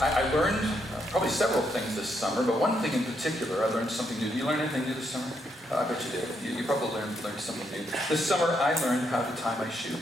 I, I, learned uh, probably several things this summer, but one thing in particular, I learned something new. Did you learn anything new this summer? Uh, I bet you did. You, you, probably learned, learned something new. This summer, I learned how to tie my shoe.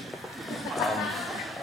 Um,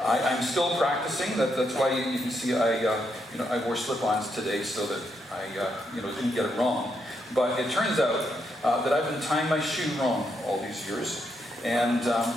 I, am still practicing. That, that's why you, you can see I, uh, you know, I wore slip-ons today so that I, uh, you know, didn't get it wrong. But it turns out uh, that I've been tying my shoe wrong all these years, and um,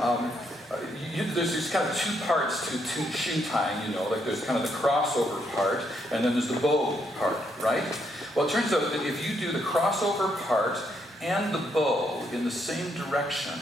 um, you, there's these kind of two parts to, to shoe tying. You know, like there's kind of the crossover part, and then there's the bow part, right? Well, it turns out that if you do the crossover part and the bow in the same direction,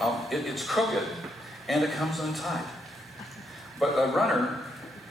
um, it, it's crooked and it comes untied. But a runner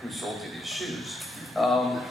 who sold you these shoes um,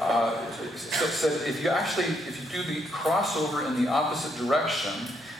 uh, said if you actually if you do the crossover in the opposite direction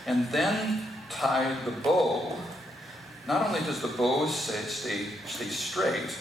and then tie the bow, not only does the bow stay, stay, stay straight,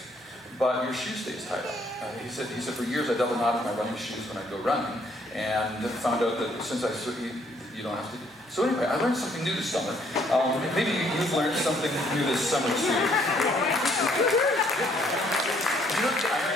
but your shoe stays tied up. Uh, he said he said for years I double knotted my running shoes when I go running, and found out that since I you, you don't have to so anyway, I learned something new this summer. Um, maybe you've learned something new this summer too. You know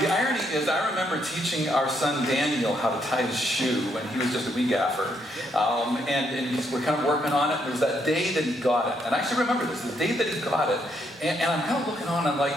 the irony is? I remember teaching our son Daniel how to tie his shoe when he was just a wee gaffer. Um, and, and we're kind of working on it. It was that day that he got it. And I actually remember this, the day that he got it. And, and I'm kind of looking on, and I'm like,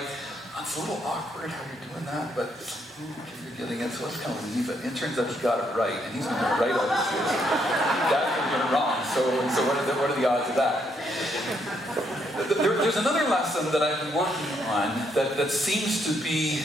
it's a little awkward how you're doing that, but you're getting it, so let's kind of leave it. And it turns out he got it right, and he's been doing it right all these years. Dad's been wrong, so, so what, are the, what are the odds of that? There, there's another lesson that I've been working on that, that seems to be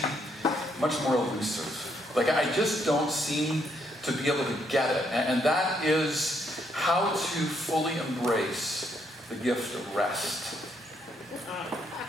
much more elusive. Like, I just don't seem to be able to get it, and, and that is how to fully embrace the gift of rest.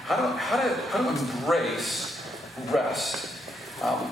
How to, how to, how to embrace rest. Um,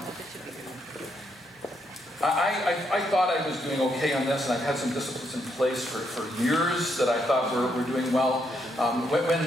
I, I, I, thought I was doing okay on this, and I've had some disciplines in place for, for years that I thought were, were doing well. Um, when, when,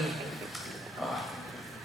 uh,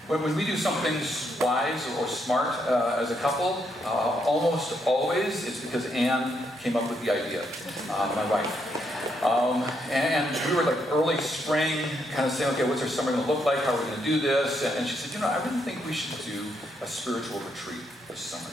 when, when, we do something wise or smart uh, as a couple, uh, almost always it's because Anne came up with the idea, uh, my wife. Um, and, we were like early spring, kind of saying, okay, what's our summer going to look like? How are we going to do this? And she said, you know, I really think we should do a spiritual retreat this summer.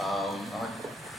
Um, I'm like,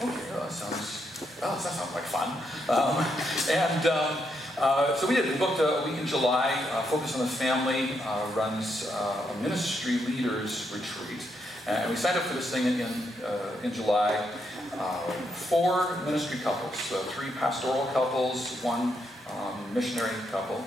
okay, well, that sounds, well, that sounds like fun. Um, and um, uh, so we did. We booked a week in July. Uh, Focus on the Family uh, runs uh, a ministry leaders retreat. And we signed up for this thing in, uh, in July. Uh, four ministry couples, so three pastoral couples, one um, missionary couple,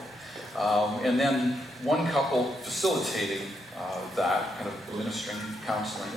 um, and then one couple facilitating uh, that kind of ministering, counseling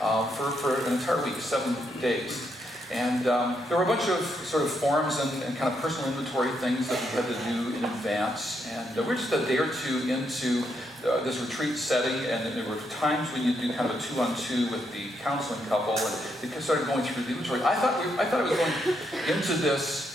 uh, for, for an entire week, seven days. And um, there were a bunch of sort of forms and, and, kind of personal inventory things that we had to do in advance. And uh, we're just a day or two into uh, this retreat setting, and there were times when you do kind of a two-on-two with the counseling couple, and they started going through the inventory. I thought we, I thought I was going into this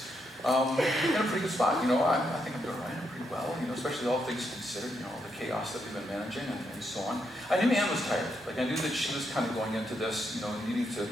um, in a pretty good spot. You know, I, I think I'm doing right. Pretty well. You know, especially all things considered. You know, all the chaos that we've been managing and, and so on. I knew Anne was tired. Like I knew that she was kind of going into this. You know, needing to.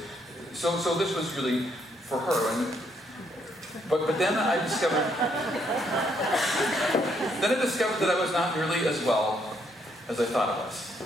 So, so this was really for her. And, but, but then I discovered, then I discovered that I was not nearly as well as I thought I was.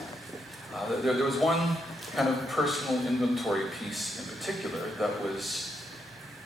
Uh, there, there was one kind of personal inventory piece in particular that was,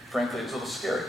frankly, it was a little scary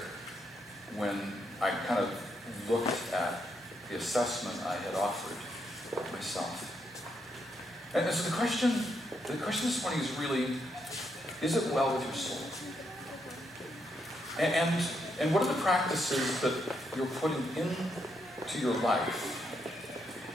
when I kind of looked at the assessment I had offered myself. And, so the question, the question this morning is really, is it well with your soul? And, and, and what are the practices that you're putting into your life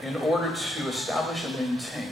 in order to establish and maintain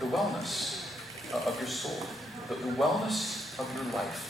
the wellness of your soul, the, the wellness of your life.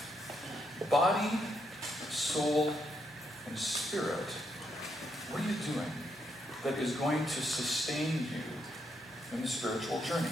Body, soul, and spirit. What are you doing that is going to sustain you in the spiritual journey?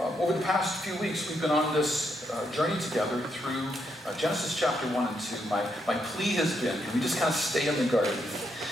Uh, over the past few weeks, we've been on this uh, journey together through uh, Genesis chapter 1 and 2. My, my plea has been can we just kind of stay in the garden?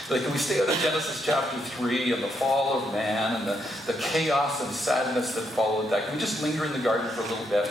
Like, can we stay out of Genesis chapter 3 and the fall of man and the, the chaos and sadness that followed that? Can we just linger in the garden for a little bit?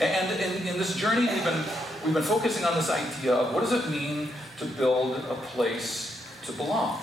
And in, in this journey, we've been, we've been focusing on this idea of what does it mean to build a place to belong?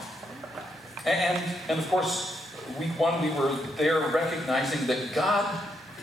And, and of course, week one, we were there recognizing that God,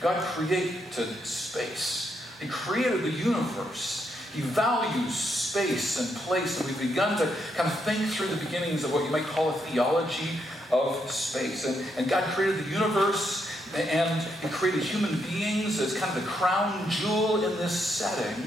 God created space. He created the universe. He values space and place, and we've begun to kind of think through the beginnings of what you might call a theology of space. And, and God created the universe, and He created human beings as kind of the crown jewel in this setting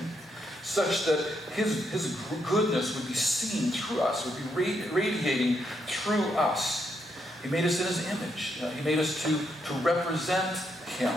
such that his, his goodness would be seen through us, would be radiating through us. He made us in his image. Uh, he made us to, to represent him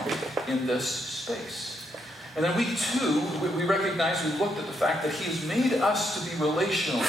in this space. And then we too, we, we recognize, we looked at the fact that he has made us to be relational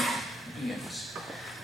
beings.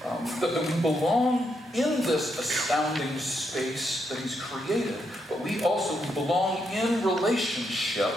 Um, that, that we belong in this astounding space that he's created, but we also belong in relationship,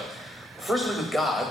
firstly with God,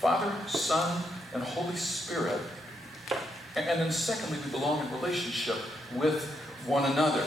Father, Son, and Holy Spirit. And, and then secondly, we belong in relationship with one another.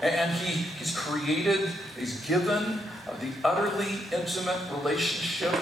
And he, he's created, he's given uh, the utterly intimate relationship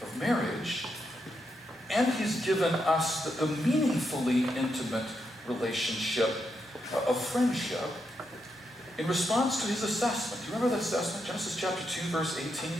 of marriage, and he's given us the, the meaningfully intimate relationship uh, of friendship in response to his assessment. Do you remember that assessment? Genesis chapter 2, verse 18.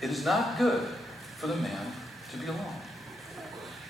It is not good for the man to be alone.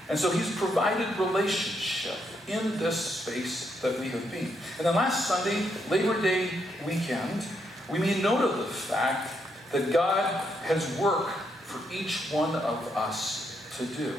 And so he's provided relationship in this space that we have been. And then last Sunday, Labor Day weekend, we made note of the fact that God has work for each one of us to do.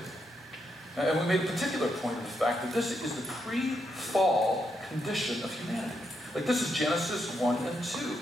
And we made a particular point of the fact that this is the pre fall condition of humanity. Like this is Genesis 1 and 2.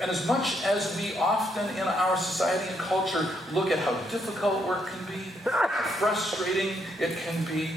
And as much as we often in our society and culture look at how difficult work can be, how frustrating it can be,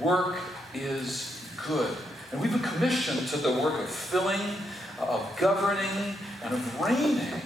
work is good. And we've been commissioned to the work of filling, of governing, and of reigning.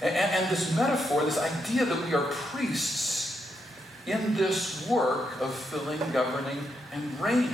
And, and this metaphor, this idea that we are priests in this work of filling, governing, and reigning.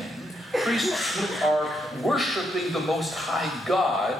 Priests who are worshiping the Most High God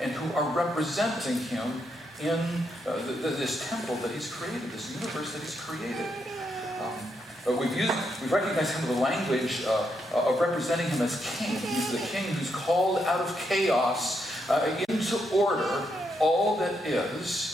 and who are representing him in uh, the, the, this temple that he's created, this universe that he's created. Um, we've used, we've recognized him with the language uh, uh, of representing him as king. He's the king who's called out of chaos uh, into order all that is.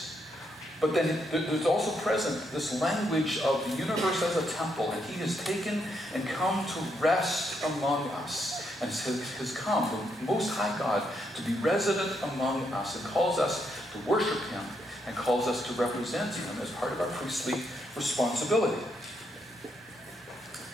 But then there's also present this language of the universe as a temple, and he has taken and come to rest among us and has come, the Most High God, to be resident among us and calls us to worship Him and calls us to represent Him as part of our priestly responsibility.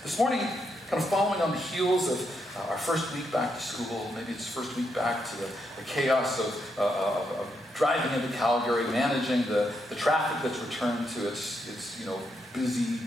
This morning, kind of following on the heels of uh, our first week back to school, maybe it's first week back to the, the chaos of, uh, of, of, driving into Calgary, managing the, the traffic that's returned to its, its you know, busy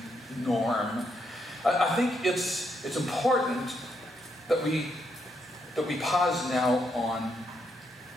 norm. I, I think it's, it's important that we, that we pause now on,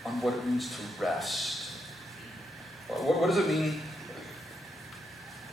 on what it means to rest. What, what does it mean?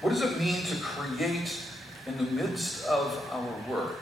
What does it mean to create in the midst of our work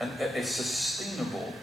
an, a sustainable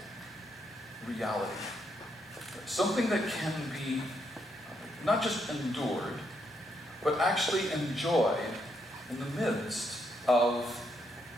reality? Something that can be not just endured, but actually enjoyed in the midst of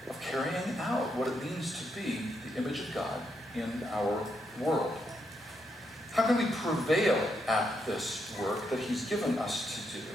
of carrying out what it means to be the image of God in our world. How can we prevail at this work that He's given us to do,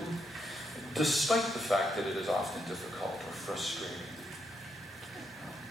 despite the fact that it is often difficult or frustrating?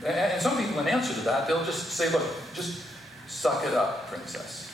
And some people, in answer to that, they'll just say, look, just suck it up, princess.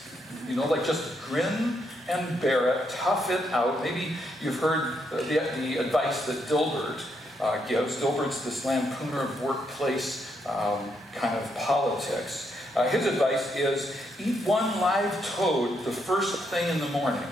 You know, like just grin and bear it, tough it out. Maybe you've heard the, the advice that Dilbert uh, gives. Dilbert's this lampooner of workplace um, kind of politics. Uh, his advice is eat one live toad the first thing in the morning,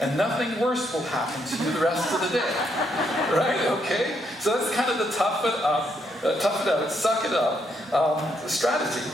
and nothing worse will happen to you the rest of the day. right? Okay? So that's kind of the tough it up, uh, tough it out, suck it up um, strategy.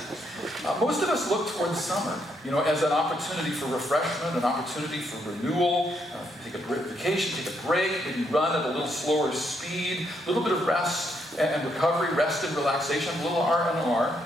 Uh, most of us look towards summer, you know, as an opportunity for refreshment, an opportunity for renewal, uh, take a vacation, take a break, maybe run at a little slower speed, a little bit of rest and recovery, rest and relaxation, a little R and R.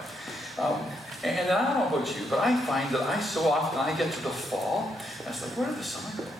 Um, and I don't know about you, but I find that I so often I get to the fall, and it's like, where did the summer go?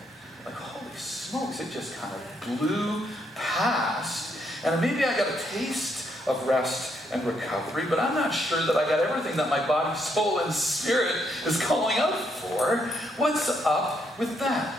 Like, holy smokes, it just kind of blew past. And maybe I got a taste of rest and recovery, but I'm not sure that I got everything that my body, soul, and spirit is calling out for. What's up with that?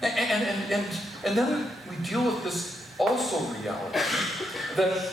And, and, and, and, then we deal with this also reality that,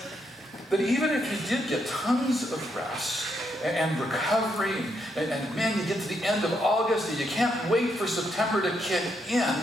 that even if you did get tons of rest, and recovery, and, and, man, you get to the end of August and you can't wait for September to kick in.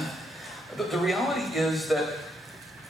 The, the reality is that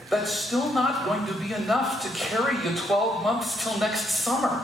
that's still not going to be enough to carry you 12 months till next summer.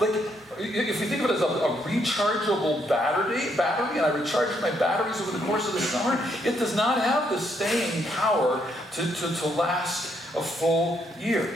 Like, if you think of it as a, a, rechargeable battery, battery, and I recharge my batteries over the course of the summer, it does not have the staying power to, to, to last a full year.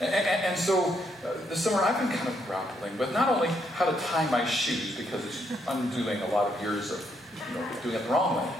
And, and, and so uh, this summer I've been kind of grappling with not only how to tie my shoes, because it's undoing a lot of years of you know, doing it the wrong way,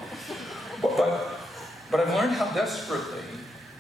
but, but but I've learned how desperately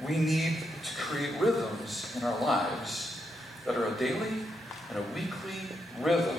we need to create rhythms in our lives that are a daily and a weekly rhythm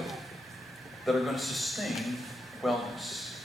that are going to sustain wellness.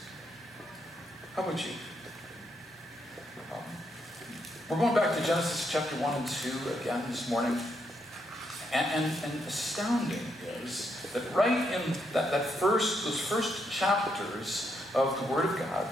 How about you? Um, we're going back to Genesis chapter 1 and 2 again this morning. And, and, and astounding is that right in that, that first, those first chapters of the Word of God,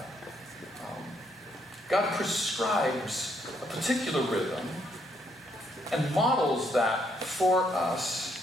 God prescribes a particular rhythm and models that for us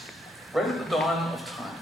right at the dawn of time.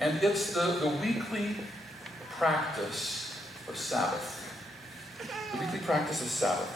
And it's the, the weekly practice of Sabbath. The weekly practice of Sabbath.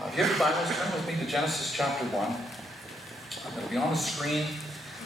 Uh, if you have your Bibles, turn with me to Genesis chapter 1. I'm going to be on the screen.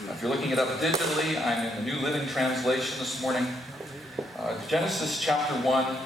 If you're looking it up digitally, I'm in the New Living Translation this morning. Uh, Genesis chapter 1,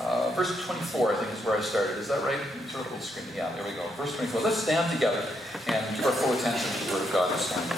uh, verse 24, I think, is where I started. Is that right? Sort of screen. Yeah, there we go. Verse 24. Let's stand together and give our full attention to the Word of God this morning.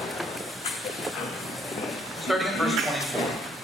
Starting at verse 24.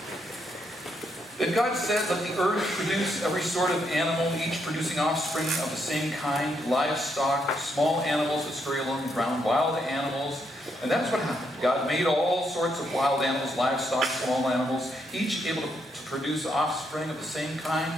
Then God said, Let the earth produce every sort of animal, each producing offspring of the same kind, livestock, small animals that scurry along the ground, wild animals. And that's what happened. God made all sorts of wild animals, livestock, small animals, each able to produce offspring of the same kind.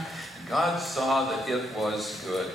God saw that it was good.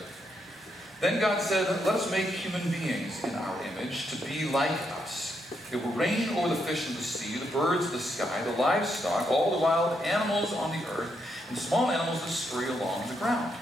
Then God said, Let us make human beings in our image to be like us. It will reign over the fish of the sea, the birds of the sky, the livestock, all the wild animals on the earth, and small animals that scurry along the ground.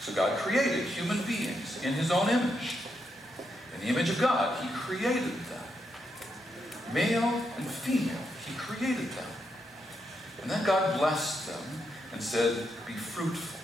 So God created human beings in his own image. In the image of God, he created them. Male and female, he created them. And then God blessed them and said, Be fruitful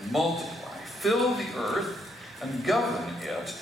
and multiply, fill the earth and govern it,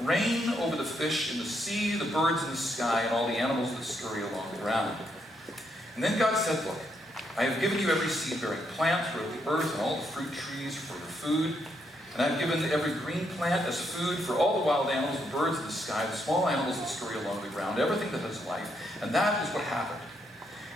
reign over the fish in the sea, the birds in the sky, and all the animals that scurry along the ground. And then God said, Look, I have given you every seed bearing plant throughout the earth and all the fruit trees for your food. And I have given every green plant as food for all the wild animals, the birds of the sky, the small animals that scurry along the ground, everything that has life. And that is what happened.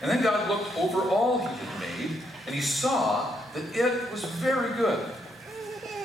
And then God looked over all he had made, and he saw that it was very good.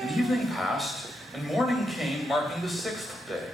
And evening passed, and morning came, marking the sixth day.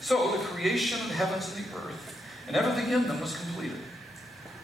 So the creation of the heavens and the earth, and everything in them was completed.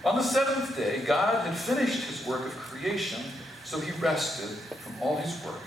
On the seventh day, God had finished his work of creation, so he rested from all his work.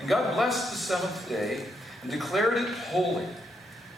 And God blessed the seventh day and declared it holy,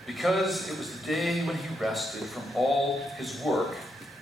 because it was the day when he rested from all his work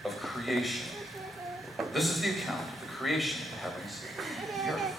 of creation. This is the account creation of the heavens and the earth.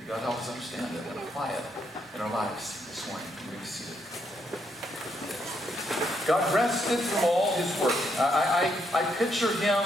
May God help us understand it and apply it in our lives this morning. You may be seated. God rested from all his work. I, I, I picture him,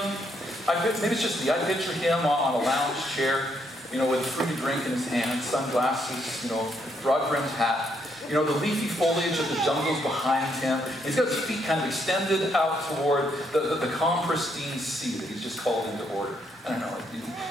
I, maybe it's just me, I picture him on, a lounge chair, you know, with a fruity drink in his hand, sunglasses, you know, broad-brimmed hat, you know, the leafy foliage of the jungles behind him. He's got his feet kind of extended out toward the, the, the calm, pristine sea that he's just called into order. I don't know,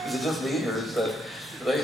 is it just me or is that, they,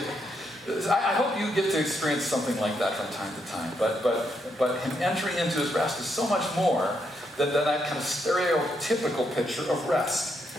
I, hope you get to experience something like that from time to time. But, but, but him entering into his rest is so much more than, than that kind of stereotypical picture of rest.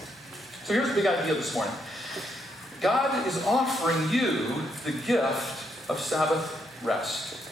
So here's the big idea this morning God is offering you the gift of Sabbath rest.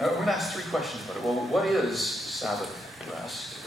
Uh, we're going to ask three questions about it. Well, what is Sabbath rest?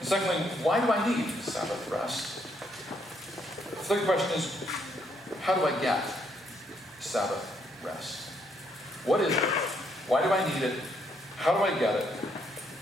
And secondly, why do I need Sabbath rest? Third question is, how do I get Sabbath rest? What is it? Why do I need it? How do I get it?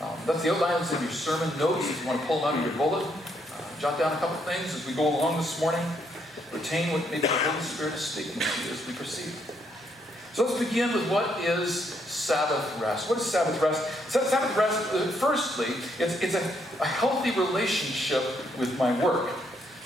Um, that's the outlines of your sermon notes. If you want to pull them out of your bullet, uh, jot down a couple things as we go along this morning. Retain what maybe the Holy Spirit is speaking to you as we proceed. So let's begin with what is Sabbath rest. What is Sabbath rest? Sabbath rest, uh, firstly, it's, it's a, a healthy relationship with my work.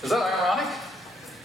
Is that ironic?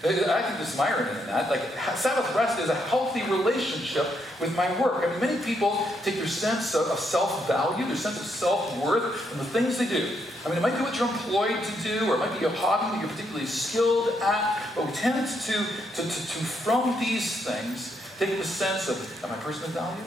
I think there's some irony in that. Like, Sabbath rest is a healthy relationship with my work. I mean, many people take their sense of, self value, their sense of self worth from the things they do. I mean, it might be what you're employed to do, or it might be a hobby that you're particularly skilled at, but we tend to, to, to, to from these things, take the sense of, am I personal value?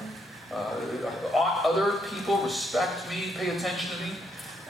Uh, ought other people respect me, pay attention to me?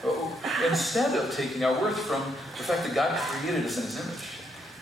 Uh, instead of taking our worth from the fact that God created us in His image.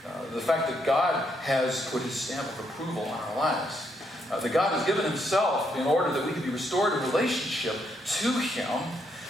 Uh, the fact that God has put his stamp of approval on our lives. Uh, that God has given himself in order that we can be restored in relationship to him.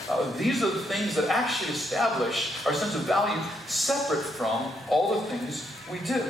Uh, these are the things that actually establish our sense of value separate from all the things we do.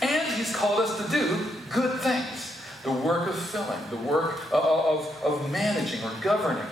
And he's called us to do good things. The work of filling, the work of, of, of managing or governing,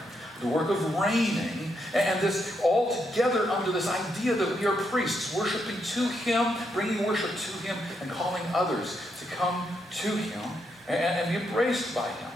the work of reigning, and this all together under this idea that we are priests, worshiping to Him, bringing worship to Him, and calling others to come to Him and, and be embraced by Him.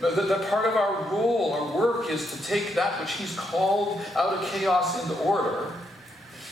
That, part of our role, our work, is to take that which He's called out of chaos into order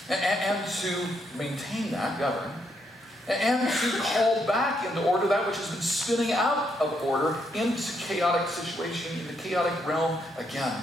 and, and to maintain that, govern, and to call back into order that which has been spinning out of order into chaotic situation, into chaotic realm again.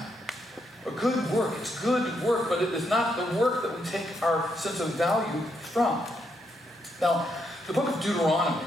A good work, it's good work, but it is not the work that we take our sense of value from. Now, the book of Deuteronomy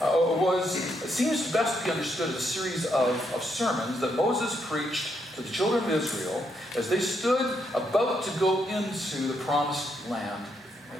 uh, was seems to be understood as a series of, of sermons that Moses preached to the children of Israel as they stood about to go into the promised land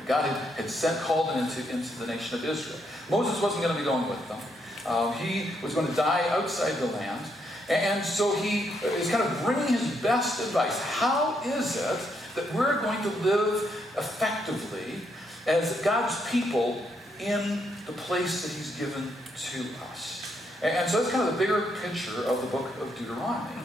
God had, had sent, called them into, into the nation of Israel. Moses wasn't going to be going with them. Um, he was going to die outside the land. And so he is kind of bringing his best advice. How is it that we're going to live effectively as God's people in the place that he's given to us? And so that's kind of the bigger picture of the book of Deuteronomy.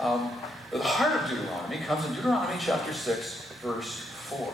Um, the heart of Deuteronomy comes in Deuteronomy chapter 6, verse 4.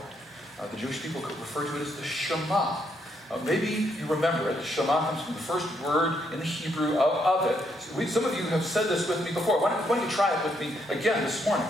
Uh, the Jewish people could refer to it as the Shema. Uh, maybe you remember it. The Shema comes from the first word in the Hebrew of, of it. We, some of you have said this with me before. Why don't, why don't you try it with me again this morning?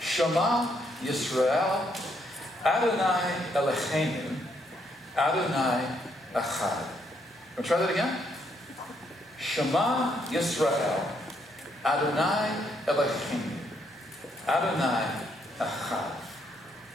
Shema Yisrael Adonai Eloheinu Adonai Echad. Want to try that again? Shema Yisrael Adonai Eloheinu Adonai Echad.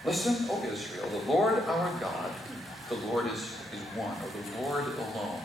Listen, O Israel, the Lord our God, the Lord is, is one, or the Lord alone.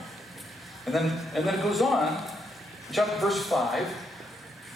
And then, and then it goes on, chapter verse 5,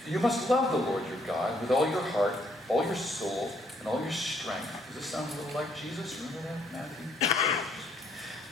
you must love the Lord your God with all your heart, all your soul, and all your strength. Does this sound a little like Jesus? Remember that, Matthew?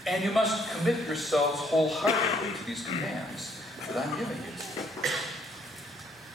And you must commit yourselves wholeheartedly to these commands that I'm giving you.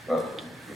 Well,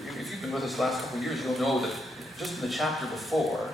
if you've been with us the last couple of years, you'll know that just in the chapter before,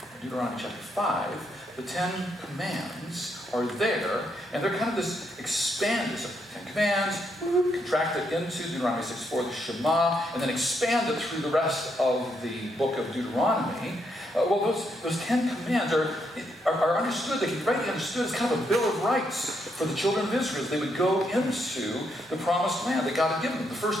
Deuteronomy chapter 5, the Ten Commands are there, and they're kind of this expanded. So Ten Commands, contracted into Deuteronomy 6 4, the Shema, and then expanded through the rest of the book of Deuteronomy. Uh, well, those, those Ten Commands are, are, are, understood, they can be rightly understood as kind of a bill of rights for the children of Israel they would go into the promised land that God had given them. The first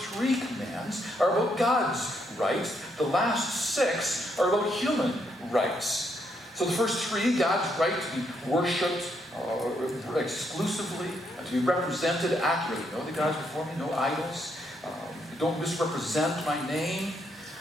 three commands are about God's rights, the last six are about human rights. So the first three God's right to be worshipped uh, exclusively, to be represented accurately. No other gods before me, no idols. Um, don't misrepresent my name.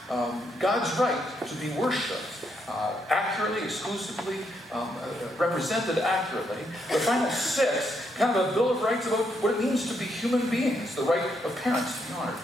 Um, God's right to be worshipped uh, accurately, exclusively, um, uh, represented accurately. The final six, kind of a bill of rights about what it means to be human beings, the right of parents to be honored,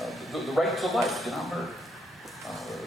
uh, the, the, right to life, to not murder, uh,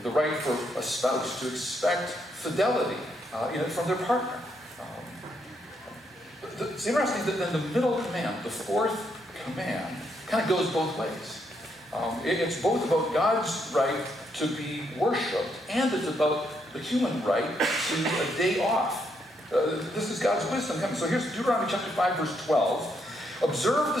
the right for a spouse to expect fidelity uh, from their partner. Um, the, it's interesting that then the middle command, the fourth command, kind of goes both ways. Um, it, it's both about God's right to be worshipped and it's about the human right to a day off. Uh, this is God's wisdom coming. So here's Deuteronomy chapter 5, verse 12. Observe the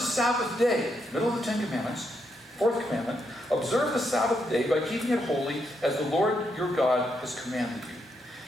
Sabbath day, middle of the Ten Commandments, Fourth commandment observe the Sabbath day by keeping it holy as the Lord your God has commanded you.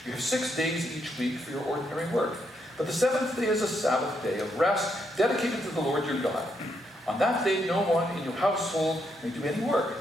You have six days each week for your ordinary work. But the seventh day is a Sabbath day of rest dedicated to the Lord your God. On that day, no one in your household may do any work.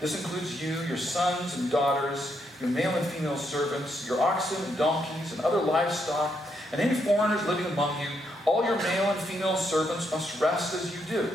This includes you, your sons and daughters, your male and female servants, your oxen and donkeys, and other livestock, and any foreigners living among you. All your male and female servants must rest as you do.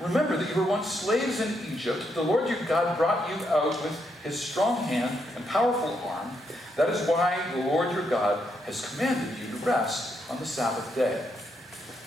Remember that you were once slaves in Egypt. The Lord your God brought you out with his strong hand and powerful arm. That is why the Lord your God has commanded you to rest on the Sabbath day.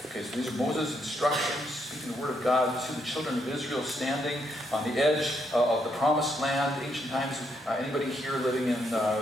Okay, so these are Moses' instructions, speaking the word of God to the children of Israel standing on the edge uh, of the promised land. Ancient times, uh, anybody here living in uh,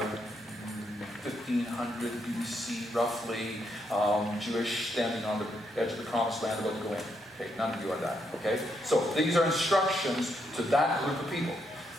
1500 BC, roughly, um, Jewish, standing on the edge of the promised land about to go in. Okay, none of you are that. Okay, so these are instructions to that group of people.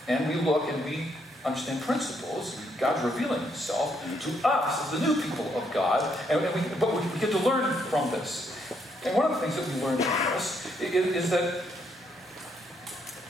And we look and we understand principles. God's revealing Himself to us as the new people of God, and, we, but we, get to learn from this. And one of the things that we learn from this is, is that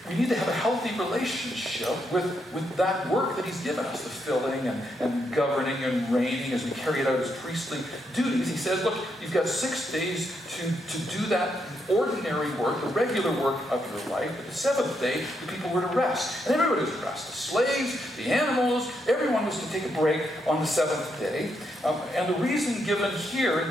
we need to have a healthy relationship with, with that work that He's given us, the filling and, and governing and reigning as we carry it out as priestly duties. He says, look, you've got six days to, to do that ordinary work, the regular work of your life. But the seventh day, the people were to rest. And everybody was to rest. The slaves, the animals, everyone was to take a break on the seventh day. Um, and the reason given here in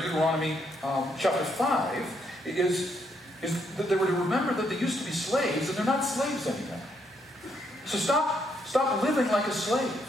Deuteronomy um, chapter 5 is is that they were to remember that they used to be slaves and they're not slaves anymore. So stop, stop living like a slave.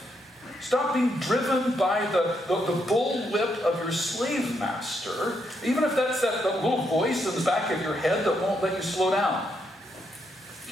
Stop being driven by the, the, the bullwhip of your slave master, even if that's that, that little voice in the back of your head that won't let you slow down.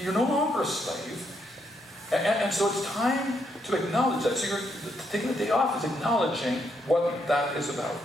You're no longer a slave. And, and, so it's time to acknowledge that. So you're taking the day off is acknowledging what that is about.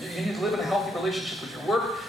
You need to live in a healthy relationship with your work,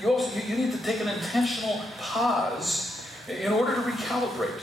you also you, need to take an intentional pause in order to recalibrate,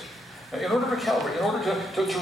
in order to recalibrate, in order to, to, to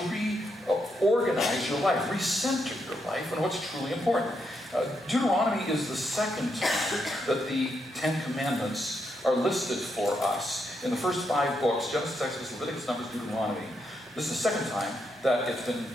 reorganize your life, recenter your life on what's truly important. Uh, Deuteronomy is the second time that the Ten Commandments are listed for us in the first five books Genesis, Exodus, Leviticus, Numbers, Deuteronomy. This is the second time that it's been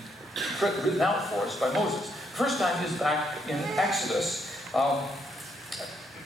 written out for us by Moses. First time is back in Exodus. Um,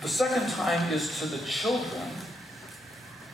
the second time is to the children,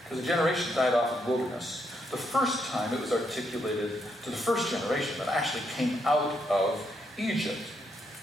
because the generation died off in the wilderness. The first time it was articulated to the first generation that actually came out of Egypt.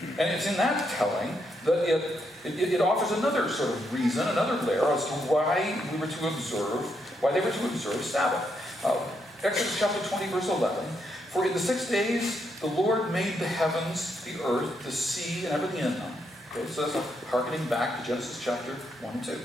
And it's in that telling that it, it, it, offers another sort of reason, another layer as to why we were to observe, why they were to observe Sabbath. Uh, Exodus chapter 20, verse 11. For in the six days the Lord made the heavens, the earth, the sea, and everything in them. Okay, so that's harkening back to Genesis chapter 1 and 2.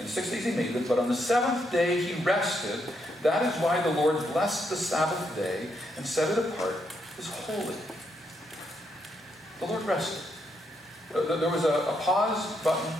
In six days he made them, but on the seventh day he rested. That is why the Lord blessed the Sabbath day and set it apart as holy. The Lord rested. Uh, there was a, a pause button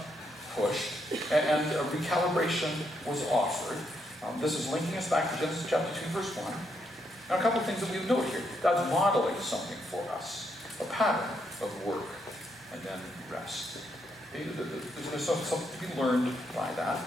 pushed, and a recalibration was offered. Um, this is linking us back to Genesis chapter 2, verse 1. Now, a couple of things that we note here. God's modeling something for us, a pattern of work and then rest. There's something to be learned by that.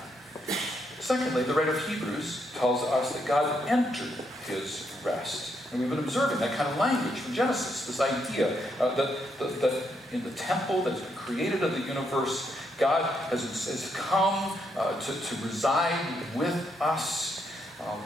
Secondly, the writer of Hebrews tells us that God entered his rest. And we've been observing that kind of language from Genesis, this idea uh, that, that, that, in the temple that has been created of the universe, God has, has come uh, to, to reside with us. Um,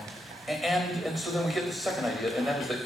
and, and so then we get the second idea, and that is that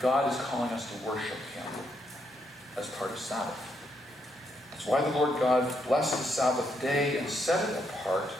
God is calling us to worship him as part of Sabbath. Why the Lord God blessed the Sabbath day and set it apart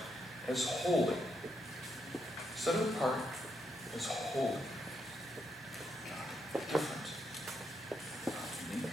as holy. Set it apart as holy. Different. Unique.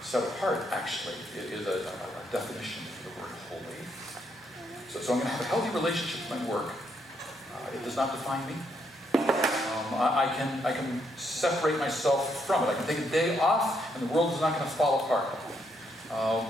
Set apart, actually, is a, a, a definition for the word holy. So, so I'm going to have a healthy relationship with my work. Uh, it does not define me. Um, I, I, can, I can separate myself from it. I can take a day off, and the world is not going to fall apart. Um,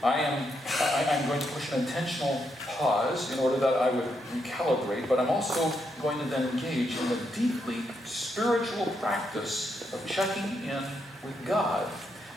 I am I, am going to push an intentional pause in order that I would recalibrate, but I'm also going to then engage in a deeply spiritual practice of checking in with God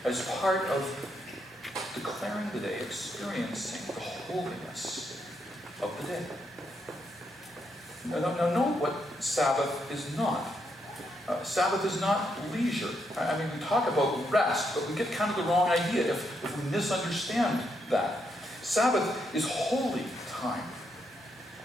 as part of declaring the day, experiencing the holiness of the day. Now, now, know what Sabbath is not. Uh, Sabbath is not leisure. I, mean, we talk about rest, but we get kind of the wrong idea if, if we misunderstand that. Sabbath is holy time.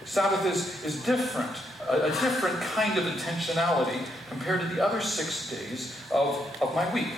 Sabbath is, is different, a, a, different kind of intentionality compared to the other six days of, of my week.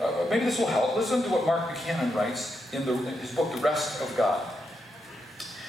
Uh, maybe this will help. Listen to what Mark Buchanan writes in, the, in his book, The Rest of God.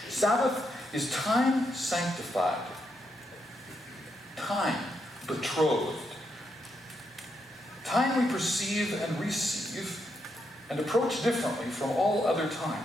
Sabbath is time sanctified, time betrothed, time we perceive and receive and approach differently from all other time.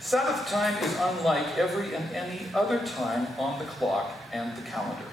Sabbath time is unlike every and any other time on the clock and the calendar.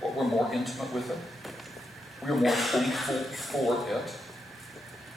But we're more intimate with it. We are more thankful for it.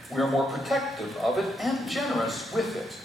We are more protective of it and generous with it.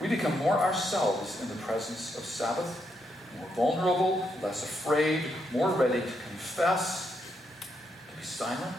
We become more ourselves in the presence of Sabbath, more vulnerable, less afraid, more ready to confess, to be silent,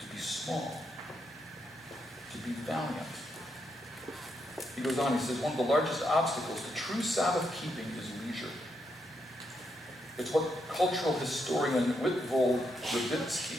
to be small, to be valiant. He goes on, he says, one of the largest obstacles to true Sabbath keeping is leisure. It's what cultural historian Witold Rybczynski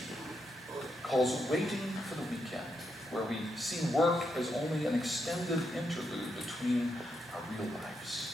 calls waiting for the weekend, where we see work as only an extended interlude between our real lives.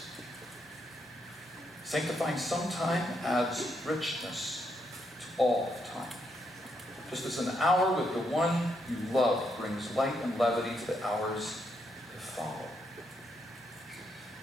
Sanctifying some time adds richness to all time. Just as an hour with the one you love brings light and levity to the hours that follow.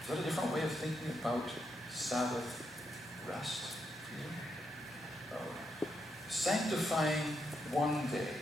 Is that a different way of thinking about Sabbath rest for you? Uh, sanctifying one day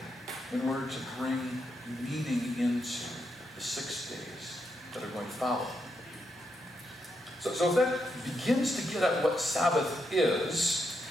in order to bring meaning into the six days that are going to follow. So, so if that begins to get at what Sabbath is,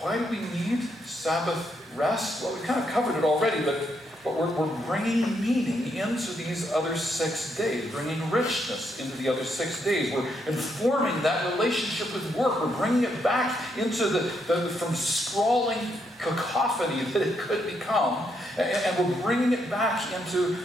why do we need Sabbath rest? Well, we kind of covered it already, but but we're, we're bringing meaning into these other six days, bringing richness into the other six days. We're informing that relationship with work. We're bringing it back into the, the from sprawling cacophony that it could become. And, and we're bringing it back into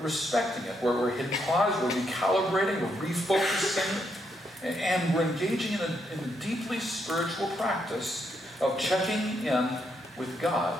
respecting it, where we're hitting pause, we're recalibrating, we're refocusing, and we're engaging in a, in a deeply spiritual practice of checking in with God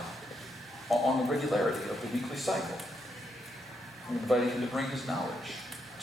on the regularity of the weekly cycle. I'm inviting him to bring his knowledge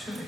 to me.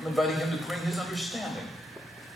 I'm inviting him to bring his understanding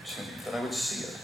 to me, that I would see it.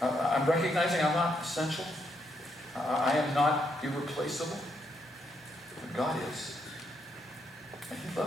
Uh, I'm recognizing I'm not essential. Uh, I am not irreplaceable. But God is. And me.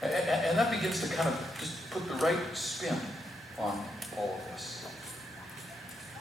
And, and, that begins to kind of just put the right spin on all of this.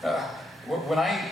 Uh, when I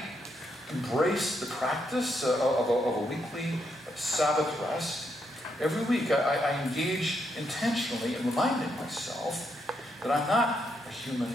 embrace the practice of a, of a weekly Sabbath rest. Every week I, I, engage intentionally in reminding myself that I'm not a human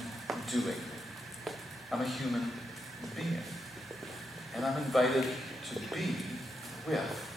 doing. I'm a human being. And I'm invited to be with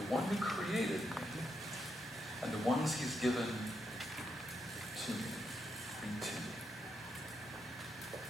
the one who created me and the ones he's given to me. Be to me.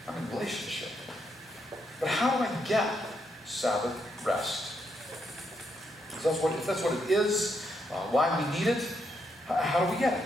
I'm in relationship but how do I get Sabbath rest? If that's what, if that's what it is, uh, why we need it, how do we get it?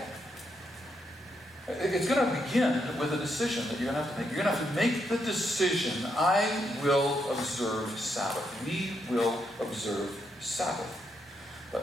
It's going to begin with a decision that you're going to have to make. You're going to have to make the decision I will observe Sabbath. We will observe Sabbath.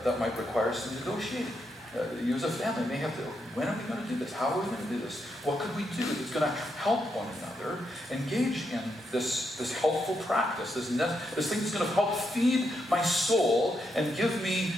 That might require some negotiating. Uh, you as a family may have to, when are we going to do this? How are we going to do this? What could we do that's going to help one another engage in this, this helpful practice, this, this thing that's going to help feed my soul and give me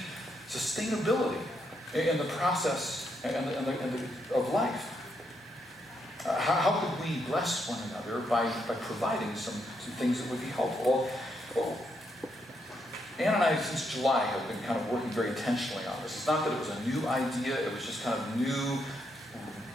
sustainability in the process and, and, the, and the, of life? Uh, how, how, could we bless one another by, by providing some, some things that would be helpful? Well, Anne and I, since July, have been kind of working very intentionally on this. It's not that it was a new idea, it was just kind of new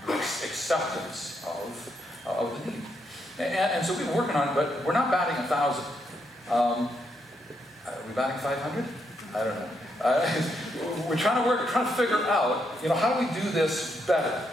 acceptance of, uh, of the need. And, and, so we've been working on it, but we're not batting a thousand. Um, are we batting 500? I don't know. Uh, we're trying to work, trying to figure out, you know, how do we do this better?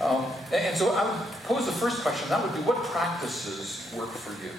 Um, and, and so I would pose the first question, that would be what practices work for you?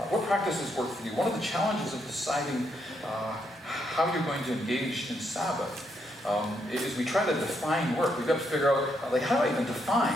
Uh, what practices work for you? One of the challenges of deciding uh, how you're going to engage in Sabbath um, is we try to define work. We've got to figure out, like, how do I even define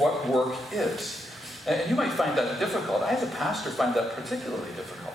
what work is? And, and you might find that difficult. I, as a pastor, find that particularly difficult.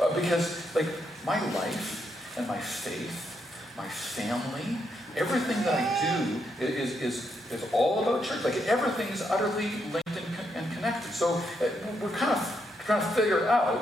Uh, because, like, my life and my faith, my family, everything that I do is, is, is all about church. Like, everything is utterly linked and, and connected. So uh, we're kind of trying to figure out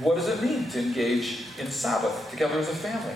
what does it mean to engage in Sabbath together as a family.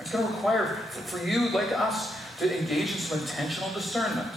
It's going to require for you, like us, to engage in some intentional discernment.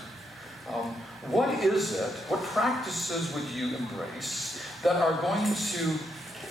Um, what is it, what practices would you embrace that are going to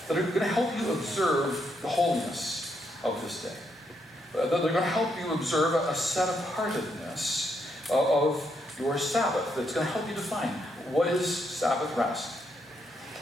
that are going to help you observe the holiness of this day? Uh, that are going to help you observe a, set apartedness of your Sabbath that's going to help you define what is Sabbath rest.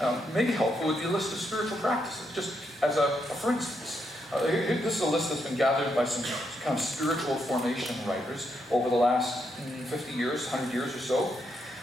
Um, maybe helpful would be a list of spiritual practices, just as a, for instance. Uh, this is a list that's been gathered by some kind of spiritual formation writers over the last 50 years, 100 years or so.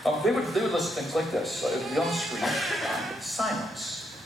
Um, they, would, they would list things like this. Uh, it would be on the screen. Silence.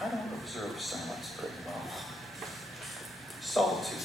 I don't observe silence very well. Solitude.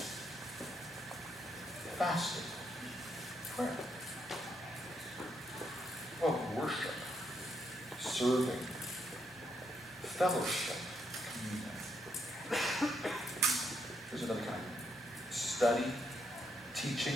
Fasting. Prayer. Oh, worship. Serving. Fellowship Here's another kind. Study, teaching,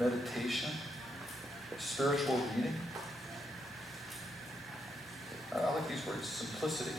meditation, spiritual reading. I like these words simplicity,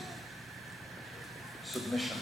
submission,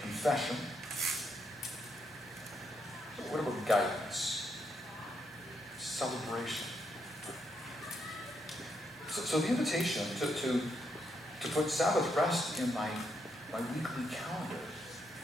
confession. What about guidance? So, the invitation to, to, to put Sabbath rest in my my weekly calendar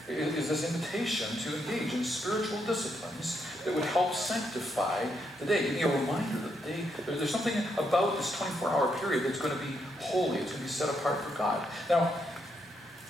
is this invitation to engage in spiritual disciplines that would help sanctify the day. Give me a reminder that the day, there's something about this 24 hour period that's going to be holy, it's going to be set apart for God. Now,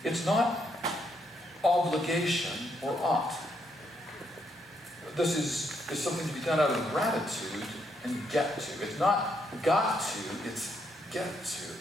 it's not obligation or ought. This is, is something to be done out of gratitude and get to. It's not got to, it's get to.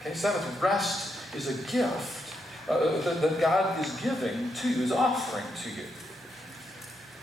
Okay, Sabbath rest is a gift uh, that, that, God is giving to you, is offering to you.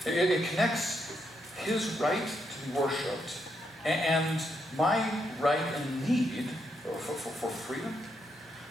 It, it connects His right to be worshipped and my right and need for, for, for freedom,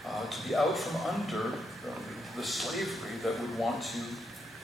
uh, to be out from under uh, the slavery that would want to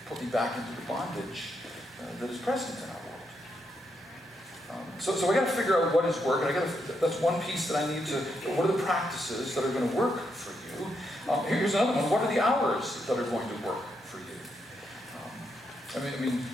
put me back into the bondage uh, that is present in. Um, so, so I got to figure out what is work, and I got. That's one piece that I need to. What are the practices that are going to work for you? Um, here's another one. What are the hours that are going to work for you? Um, I mean, I mean,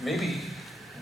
maybe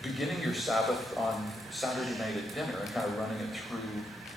beginning your Sabbath on Saturday night at dinner and kind of running it through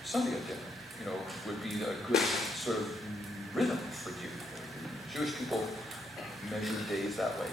Sunday at dinner, you know, would be a good sort of rhythm for you. Jewish people measure days that way.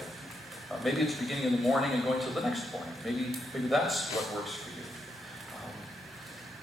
Uh, maybe it's beginning in the morning and going to the next morning. Maybe, maybe that's what works for you.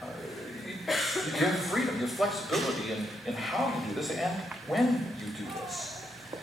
Um, uh, you, have freedom, you have flexibility in, in how you do this and when you do this. Um,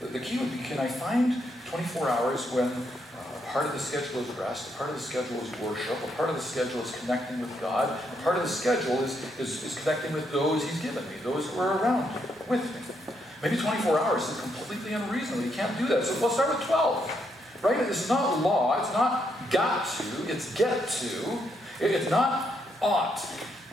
the, the, key would be can I find 24 hours when uh, part of the schedule is rest, a part of the schedule is worship, a part of the schedule is connecting with God, a part of the schedule is, is, is connecting with those He's given me, those who are around with me. Maybe 24 hours is completely unreasonable. You can't do that. So we'll start with 12. Right? It's not law. It's not got to. It's get to. it's not ought.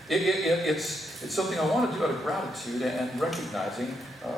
It, it, it's, it's something I want to do out of gratitude and recognizing uh,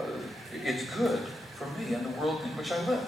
it's good for me and the world in which I live.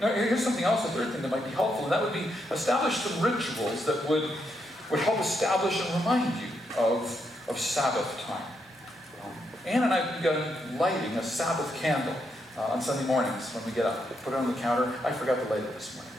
Now, here's something else, a third thing that might be helpful, and that would be establish some rituals that would, would help establish and remind you of, of Sabbath time. Anne and I begun lighting a Sabbath candle uh, on Sunday mornings when we get up. Put it on the counter. I forgot to light it this morning.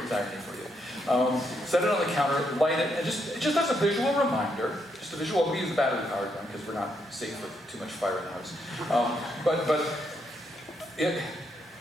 It's for you. Um, set it on the counter, light it, and just just as a visual reminder, just a visual. We use a battery-powered one because we're not safe with too much fire in the house. Um, but but it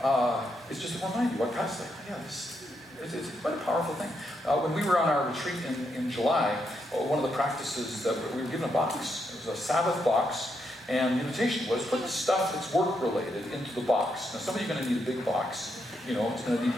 uh, it's just to remind you what God's like. Yeah, this, it's, it's quite a powerful thing. Uh, when we were on our retreat in, in July, uh, one of the practices that we were given a box. It was a Sabbath box And the invitation was put the stuff that's work related into the box. Now, some of you are going to need a big box. You know, it's going to be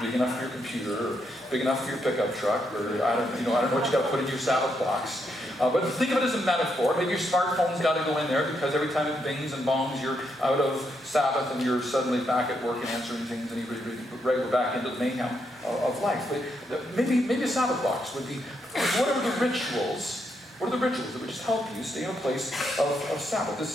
big enough for your computer, or big enough for your pickup truck, or I don't, you know, I don't know what you got to put in your Sabbath box. Uh, but think of it as a metaphor. Maybe your smartphone's got to go in there because every time it bings and bongs, you're out of Sabbath and you're suddenly back at work and answering things and you're go back into the mayhem of life. But maybe, maybe a Sabbath box would be what are the rituals? What are the rituals that would just help you stay in a place of, of Sabbath? This is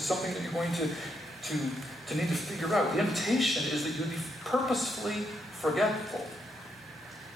something that you're going to, to, to need to figure out. The invitation is that you would be purposefully forgetful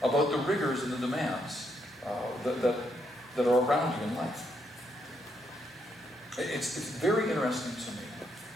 about the rigors and the demands uh, that, that that are around you in life. It's, it's very interesting to me,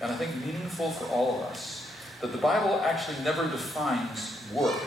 and I think meaningful for all of us, that the Bible actually never defines work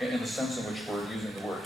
in, in the sense in which we're using the word.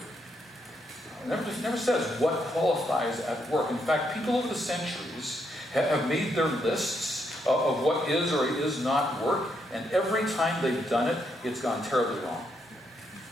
It never, it never says what qualifies at work. In fact, people over the centuries have, made their lists of, what is or is not work, and every time they've done it, it's gone terribly wrong.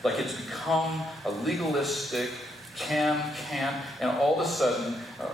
Like it's become a legalistic, can, can, and all of a sudden, uh,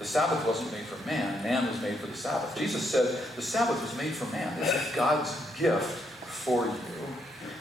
the Sabbath wasn't made for man, man was made for the Sabbath. Jesus said the Sabbath was made for man. This is God's gift for you.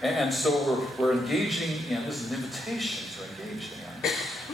And, and so we're, we're engaging in, this is an invitation to engage in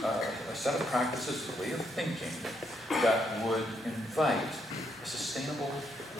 uh, a set of practices, a way of thinking that would invite a sustainable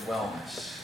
wellness.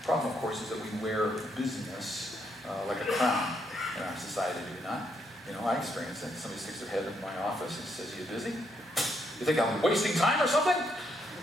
The problem, of course, is that we wear busyness uh, like a crown in our society, do we not? You know, I experience it. Somebody sticks their head in my office and says, You busy? You think I'm wasting time or something?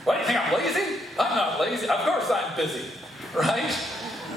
What do you think I'm lazy? I'm not lazy. Of course I'm busy. Right?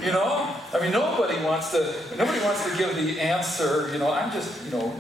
You know? I mean nobody wants to nobody wants to give the answer, you know, I'm just, you know,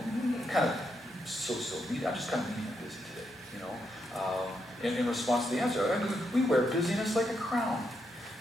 kind of so so I'm just kind of medium busy today, you know. Um, in, in, response to the answer. I mean, we wear busyness like a crown.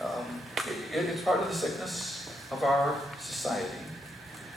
Um, it, it's part of the sickness of our society.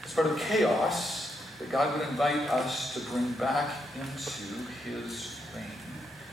It's part of the chaos that God would invite us to bring back into His reign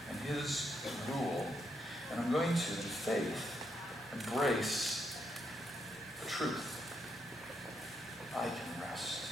and His rule. And I'm going to, in faith, embrace truth. I can rest.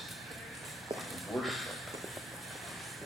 Can worship.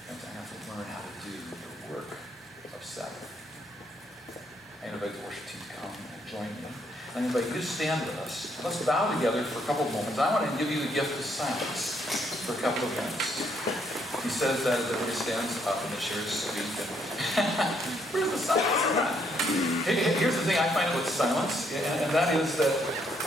And I have to learn how to do the work of Sabbath. I invite the worship team to come and join me. I invite you to stand with us. Let's bow together for a couple of moments. I want to give you the gift of silence for a couple of minutes. He says that as everybody stands up and the chairs speak. Where's the silence Here's the thing I find with silence, and that is that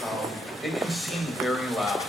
um, it can seem very loud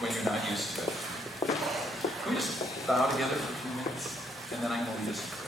when you're not used to it. Can we just bow together for a few minutes, and then I'm going to lead us in prayer.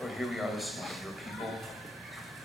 Lord, here we are this morning, your people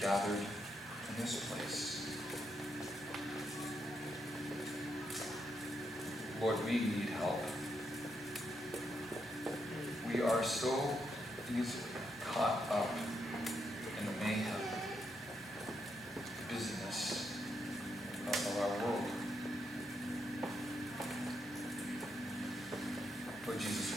gathered in this place. Lord,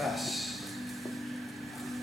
confess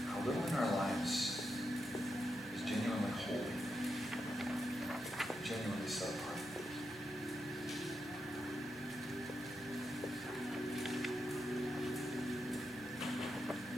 how little in our lives is genuinely holy, genuinely set apart.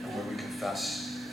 And where we confess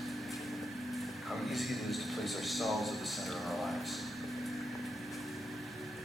how easy it is to place ourselves at the center of our lives.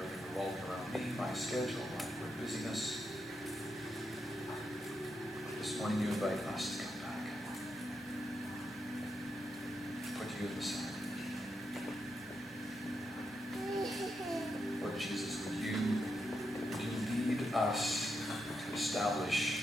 Everything revolving around me, my schedule, my busyness, morning you invite us to come back. Put you at the center. Lord Jesus, would you, would you lead us to establish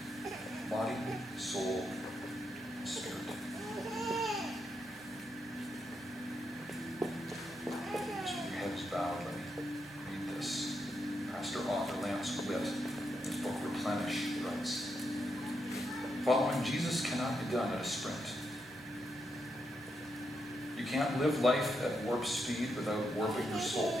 You can't live life at warp speed without warping your soul.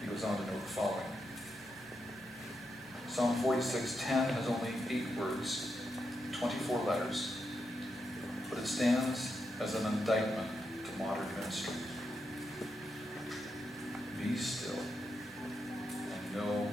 He goes on to note the following. Psalm 46:10 has only eight words, 24 letters, but it stands as an indictment to modern ministry. Be still and know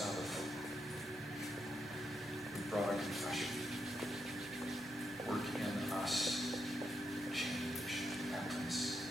Sabbath. We brought our confession. Work in us change, repentance.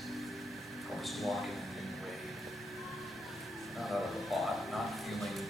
Help us walk in a new way. Not out of ought, not feeling